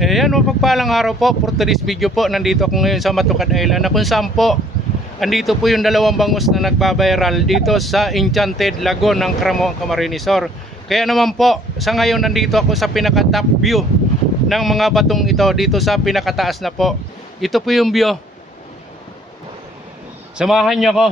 Ayan, mapagpalang araw po for today's video po. Nandito ako ngayon sa Matukad Island na kung saan po andito po yung dalawang bangus na nagbabiral dito sa Enchanted Lagoon ng Cramoang Camarinesor. Kaya naman po, sa ngayon nandito ako sa pinaka top view ng mga batong ito dito sa pinakataas na po. Ito po yung view. Samahan niyo ako.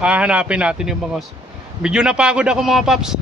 Hahanapin natin yung bangus. Medyo napagod ako mga paps.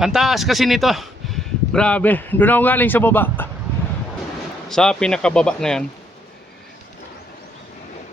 Ang taas kasi nito. Grabe, doon ako galing sa baba. Sa pinakababa na yan.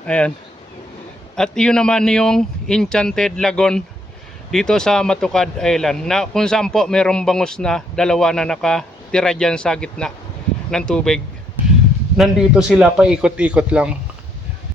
Ayan. At yun naman yung Enchanted Lagoon dito sa Matukad Island na kung saan po mayroong bangus na dalawa na nakatira dyan sa gitna ng tubig. Nandito sila paikot-ikot lang.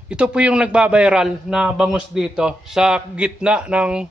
Ito po yung nagbabiral na bangus dito sa gitna ng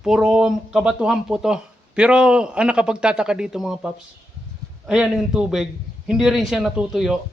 puro kabatuhan po to. Pero ang nakapagtataka dito mga paps, ayan yung tubig, hindi rin siya natutuyo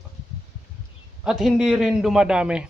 at hindi rin dumadami.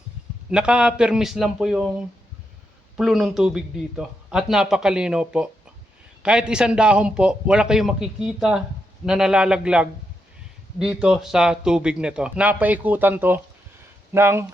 Naka-permis lang po yung pulo ng tubig dito at napakalino po. Kahit isang dahon po, wala kayong makikita na nalalaglag dito sa tubig nito. Napaikutan to ng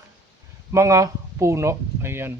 mga puno. Ayan.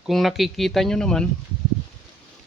Kung nakikita nyo naman,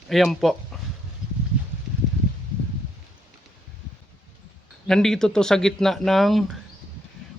ayan po. Nandito to sa gitna ng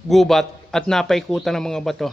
gubat at napaikutan ng mga bato.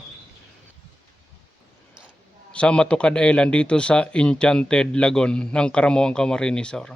Sa Matukad Island dito sa Enchanted Lagoon ng Karamuang Camarinesor.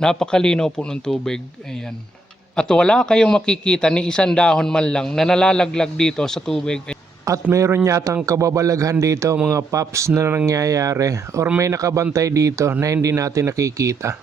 Napakalinaw po ng tubig. Ayan. At wala kayong makikita ni isang dahon man lang na nalalaglag dito sa tubig. At mayroon yatang kababalaghan dito mga paps na nangyayari or may nakabantay dito na hindi natin nakikita.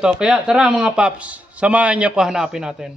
To, kaya tara mga paps, samahan niyo ko hanapin natin.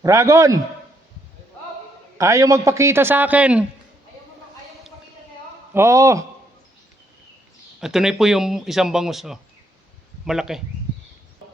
Dragon! Ayaw magpakita sa akin. Oo. Ito na po yung isang bangus. Oh. Malaki.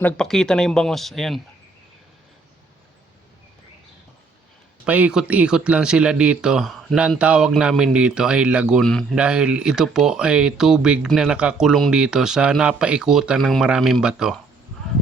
Nagpakita na yung bangus. Ayan. Paikot-ikot lang sila dito na ang tawag namin dito ay lagoon dahil ito po ay tubig na nakakulong dito sa napaikutan ng maraming bato.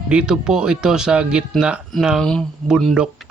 Dito po ito sa gitna ng bundok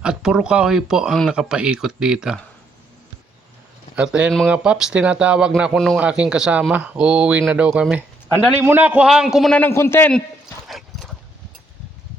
at puro kahoy po ang nakapaikot dito. At ayan mga paps, tinatawag na ako nung aking kasama. Uuwi na daw kami. Andali muna, kuhaan ko muna ng content.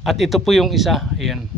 At ito po yung isa. Ayan.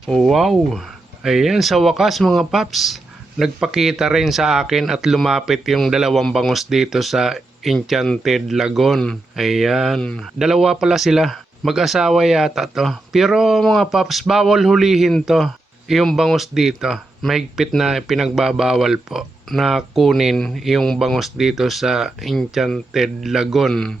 Wow! Ayan, sa wakas mga paps, nagpakita rin sa akin at lumapit yung dalawang bangus dito sa Enchanted Lagoon. Ayan. Dalawa pala sila. Mag-asawa yata to. Pero mga paps, bawal hulihin to. Yung bangus dito. Mahigpit na pinagbabawal po na kunin yung bangus dito sa Enchanted Lagoon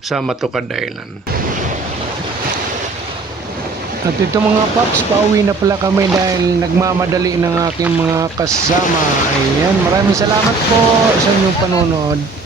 sa Matukad Island. At ito mga paps, pauwi na pala kami dahil nagmamadali ng aking mga kasama. Ayan, maraming salamat po sa inyong panonood.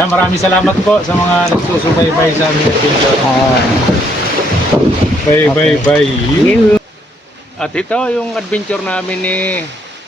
Ayan, maraming salamat po sa mga nagsusubaybay sa aming adventure. Bye, bye, bye. At ito yung adventure namin ni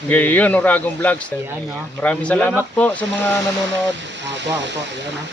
Gayon Oragong Vlogs. Yan, no? Maraming salamat po sa mga nanonood. Apo, apo. Ayan, ah.